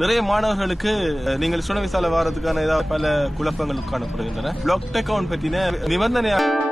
நிறைய மாணவர்களுக்கு நீங்கள் சுன விசால வாரத்துக்கான ஏதாவது பல குழப்பங்கள் காணப்படுகின்றன. பிளாக் அக்கவுண்ட் பற்றின நிபந்தனையாக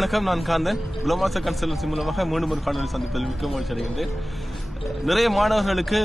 வணக்கம், நான் காந்தன். குளமாச கன்சல்டன்சி மூலமாக மீண்டும் ஒரு காணொலி சந்திப்பதில் மிக்க மகிழ்ச்சி அடைகின்றேன். நிறைய மாணவர்களுக்கு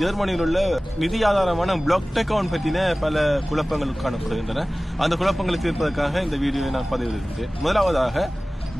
ஜெர்மனியில் உள்ள நிதி ஆதாரமான பிளாக் டெக்கவுண்ட் பற்றின பல குழப்பங்கள் காணப்படுகின்றன. அந்த குழப்பங்களை தீர்ப்பதற்காக இந்த வீடியோவை நான் பதிவிடுகின்றேன். முதலாவதாக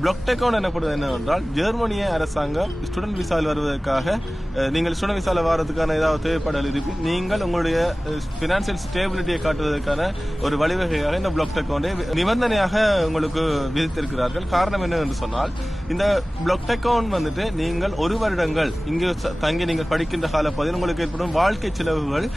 பிளாக் டெக்கவுண்ட் எனப்படுவது என்னவென்றால் ஜெர்மனிய அரசாங்கம் ஸ்டூடெண்ட் விசாவில் வருவதற்காக நீங்கள் ஸ்டூடெண்ட் விசாவில் வரதுக்கான ஏதாவது தேவைப்பாடுகள் இருப்பின் நீங்கள் உங்களுடைய ஃபினான்சியல் ஸ்டேபிலிட்டியை காட்டுவதற்கான ஒரு வழிவகையாக இந்த பிளாக் டெக்கவுண்டை நிபந்தனையாக உங்களுக்கு விதித்திருக்கிறார்கள். காரணம் என்னவென்று சொன்னால் இந்த பிளாக் டெக்கவுண்ட் வந்துட்டு நீங்கள் ஒரு வருடங்கள் இங்கு தங்கி நீங்கள் படிக்கின்ற காலப்பகுதியில் உங்களுக்கு ஏற்படும் வாழ்க்கை செலவுகள்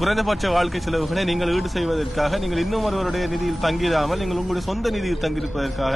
குறைந்தபட்ச வாழ்க்கை செலவுகளை நீங்கள் ஈடு செய்வதற்காக நீங்கள் இன்னும் ஒருவருடைய நிதியில் தங்கிடாமல் நீங்கள் உங்களுடைய சொந்த நிதியில் தங்கியிருப்பதற்காக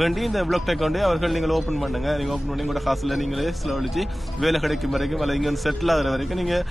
வேண்டி இந்த பிளாக் அக்கௌண்ட் அவர்கள் நீங்கள் ஓப்பன் பண்ணுங்க. நீங்க ஓப்பன் பண்ணி உங்களோட காசுல நீங்களே செலவழிச்சு வேலை கிடைக்கும் வரைக்கும் அல்ல இங்க செட்டில் ஆகுற வரைக்கும் நீங்க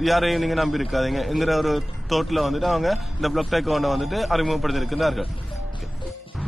யாரையும் நீங்க நம்பி இருக்காதீங்க. என்கிற ஒரு தோட்டில் வந்துட்டு அவங்க இந்த பிளாக் அக்கௌண்ட்டை வந்துட்டு அறிமுகப்படுத்தியிருக்கிறார்கள்.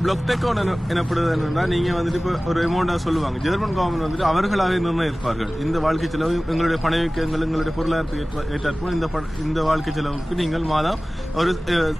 பிளாக் அக்கௌண்ட் எனப்படுது என்னன்னா நீங்க வந்துட்டு இப்போ ஒரு அமௌண்ட்டாக சொல்லுவாங்க. ஜெர்மன் கவர்மெண்ட் வந்துட்டு அவர்களாக நிர்ணயிப்பார்கள். இந்த வாழ்க்கை செலவு எங்களுடைய பணவீக்கங்கள் எங்களுடைய பொருளாதாரத்துக்கு ஏற்ப- ஏற்றாற்போல் இந்த இந்த வாழ்க்கை செலவுக்கு நீங்கள் மாதம் ஒரு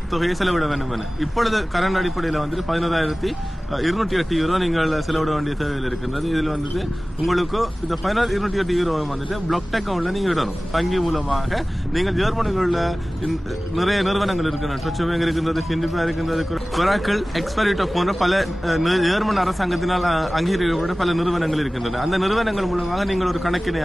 தொகையை செலவிட வேண்டும் என இப்பொழுது கரண்ட் அடிப்படையில் வந்துட்டு பதினோராயிரத்தி இருநூற்றி எட்டு யூரோ நீங்கள் செலவிட வேண்டிய தேவையில் இருக்கின்றது. இதில் வந்துட்டு உங்களுக்கு இந்த ஃபைனல் இருநூற்றி எட்டு யூரோ வந்துட்டு பிளாக் அக்கௌண்ட்ல நீங்க விடணும் வங்கி மூலமாக நீங்கள் ஜெர்மனியில் உள்ள இந்த- நிறைய நிறுவனங்கள் இருக்கின்றன. டொச்சபேங்க் இருக்கின்றது ஃபிண்டிபா இருக்கின்றது கொராக்கள் எக்ஸ்பரிட்டோ போன்ற பல ஜெர்மன் அரசாங்கத்தினால் அங்கீகரிக்கப்பட்ட பல நிறுவனங்கள் இருக்கின்றன. அந்த நிறுவனங்கள் மூலமாக நீங்கள் ஒரு கணக்கினை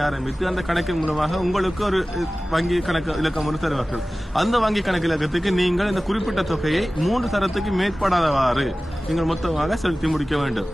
ஆரம்பித்து அந்த கணக்கின் மூலமாக உங்களுக்கு ஒரு வங்கி கணக்கு இலக்கம் ஒன்று தருவார்கள். அந்த வங்கி கணக்கு இலக்கத்துக்கு நீங்கள் இந்த குறிப்பிட்ட தொகையை மூன்று தரத்துக்கு மேற்படாதவாறு நீங்கள் மொத்தமாக செலுத்தி முடிக்க வேண்டும்?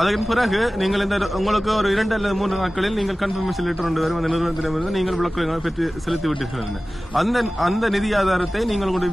அதன் பிறகு நீங்கள் இந்த உங்களுக்கு ஒரு இரண்டு அல்லது மூன்று நாட்களில் நீங்கள் கன்ஃபர்மேஷன் லெட்டர் ஒன்று வரும். அந்த நிறுவனத்திடமிருந்து நீங்கள் விளக்கங்களை பெற்று செலுத்தி விட்டீர்கள். அந்த அந்த நிதி ஆதாரத்தை நீங்கள் உங்களுடைய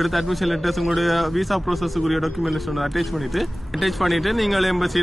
எடுத்த அட்மிஷன் லெட்டர்ஸ் உங்களுடைய விசா ப்ரோசஸுக்குரிய டாக்குமெண்டேஷன் அட்டாச் பண்ணிட்டு அட்டாச் பண்ணிட்டு நீங்கள் எம்பசி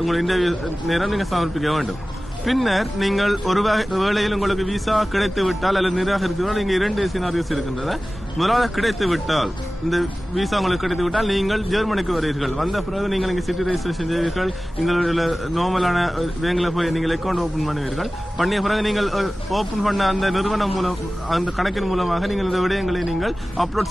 உங்களுடைய இன்டர்வியூ நேரம் நீங்கள் சமர்ப்பிக்க வேண்டும். பின்னர் நீங்கள் ஒரு வேளையில் உங்களுக்கு விசா கிடைத்து விட்டால் அல்லது நிராகரித்தால் இங்க இரண்டு சினாரியோஸ் இருக்கின்றன. முதலாவது கிடைத்து விட்டால் இந்த விசா உங்களுக்கு கிடைத்து விட்டால் நீங்கள் ஜெர்மனிக்கு வருவீர்கள். வந்த பிறகு நீங்கள் இங்கே சிட்டி ரெஜிஸ்ட்ரேஷன் செய்வீர்கள். எங்களுடைய நார்மலான பேங்கில் போய் நீங்கள் அக்கௌண்ட் ஓப்பன் பண்ணுவீர்கள். பண்ணிய பிறகு நீங்கள் ஓப்பன் பண்ண அந்த நிறுவனம் மூலம் அந்த கணக்கின் மூலமாக நீங்கள் இந்த விடயங்களை நீங்கள் அப்லோட்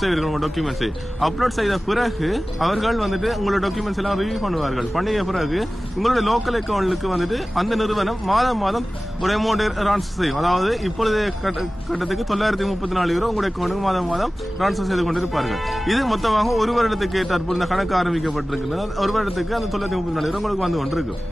செய்வீர்கள் உங்கள் டாக்குமெண்ட்ஸை அப்லோட் செய்த பிறகு அவர்கள் வந்துட்டு உங்களோட டாக்குமெண்ட்ஸ் எல்லாம் ரிவ்யூ பண்ணுவார்கள். பண்ணிய பிறகு உங்களுடைய லோக்கல் அக்கௌண்ட்டுக்கு வந்துட்டு அந்த நிறுவனம் மாதம் மாதம் ஒரு அமௌண்ட் ட்ரான்ஸ்ஃபர் செய்யும். அதாவது இப்பொழுது கட்ட- கட்டத்துக்கு தொள்ளாயிரத்தி முப்பத்தி நாலு யூரோ உங்களுடைய அக்கௌண்ட்டுக்கு மாதம் மாதம் ட்ரான்ஸ்ஃபர் செய்து கொண்டிருப்பார்கள். இது மொத்தமாக ஒரு வருடத்துக்கு தற்போது இந்த கணக்கு ஆரம்பிக்கப்பட்டிருக்கிறது ஒரு வருடத்துக்கு அந்த தொள்ளாயிரத்தி முப்பத்தி நாலு உங்களுக்கு வந்து கொண்டிருக்கும்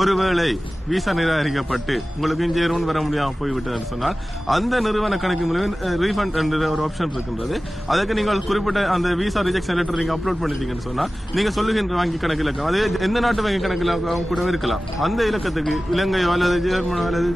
ஒருவேளை விசா நிராகரிக்கப்பட்டு உங்களுக்கு இங்கே ரூன் வர முடியாமல் போய்விட்டது சொன்னால் அந்த நிறுவன கணக்கு மூலம் ரீஃபண்ட் என்ற ஒரு ஆப்ஷன் இருக்கின்றது. அதுக்கு நீங்கள் குறிப்பிட்ட அந்த விசா ரிஜெக்ஷன் லெட்டர் நீங்க அப்லோட் பண்ணிட்டீங்கன்னு சொன்னால் நீங்க சொல்லுகின்ற வங்கி கணக்கில் இலக்கம் அது எந்த நாட்டு வங்கி கணக்கில் இலக்கம் கூட இருக்கலாம். அந்த இலக்கத்துக்கு இலங்கையோ அல்லது ஜெர்மனோ அல்லது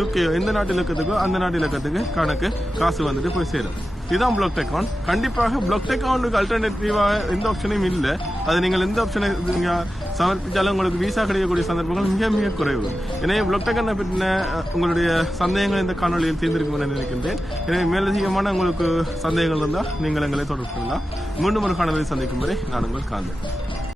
யூகேயோ எந்த நாட்டு இலக்கத்துக்கோ அந்த நாட்டு இலக்கத்துக்கு கணக்கு காசு வந்துட்டு போய் சேரும். இதுதான் பிளாக் அக்கௌண்ட் கண்டிப்பாக பிளாக் அக்கௌண்ட்டுக்கு அல்டர்னேட்டிவாக எந்த ஆப்ஷனும் இல்லை. அது நீங்கள் எந்த ஆப்ஷனை நீங்கள் சமர்ப்பிச்சாலும் உங்களுக்கு விசா கிடைக்கக்கூடிய சந்தர்ப்பங்கள் மிக மிக குறைவு. எனவே பிளாக் அக்கௌண்ட் பற்றின உங்களுடைய சந்தேகங்கள் இந்த காணொலியில் தீர்ந்திருக்கும் என நினைக்கின்றேன். எனவே மேலதிகமான உங்களுக்கு சந்தேகங்கள் இருந்தால் நீங்கள் எங்களை தொடர்பு கொள்ளலாம். மீண்டும் ஒரு காணொலியை சந்திக்கும் வரை நான் உங்கள் காந்தேன்.